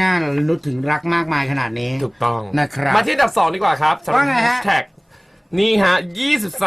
น่านึกถึงรักมากมายขนาดนี้ถูกต้อง นะครับ มาที่อันดับ 2 ดีกว่าครับสำหรับว่าไงฮะแท็กนี่ฮะ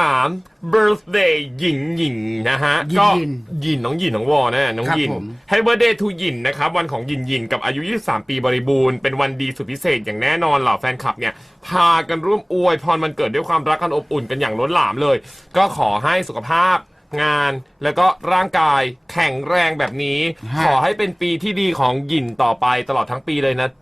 23 birthday หยินหยินนะฮะหยินก็หยินหยินน้องหยินน้องวอนะน้องครับหยินผม ให้ birthday to หยินนะครับ วันของหยินหยินกับอายุ 23 ปีบริบูรณ์ เป็นวันดีสุดพิเศษอย่างแน่นอนเหล่าแฟนคลับเนี่ย พากันร่วมอวยพรมันเกิดด้วยความรักกันอบอุ่นกันอย่างล้นหลามเลย ก็ขอให้สุขภาพ งาน แล้วก็ร่างกายแข็งแรงแบบนี้ ฮะ ขอให้เป็นปีที่ดีของหยินต่อไปตลอดทั้งปีเลยนะ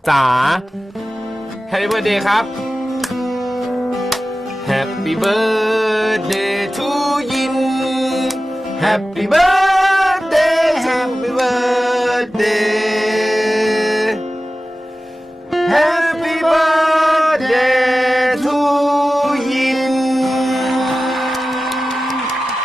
จ๊ะ Happy birthday ครับ Happy birthday to ยิน Happy birthday Happy birthday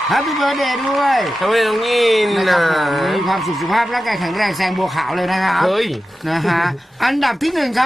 แฮปปี้เบิร์ดเดย์ด้วยทำไมน้องยินนะคนะรับผมมีความสุขสุขภาพร่างกายแข็งแรงแซงบัวขาวเลยนะครับเฮ้ย นะฮะ อันดับที่หนึ่งครับ